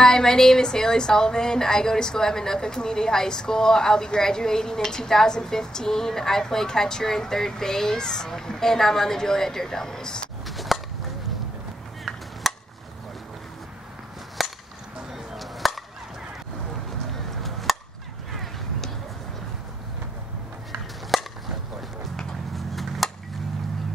Hi, my name is Haleigh Sullivan. I go to school at Minooka Community High School. I'll be graduating in 2015. I play catcher and third base, and I'm on the Joliet Dirt Devils.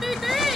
dude, dude, dude.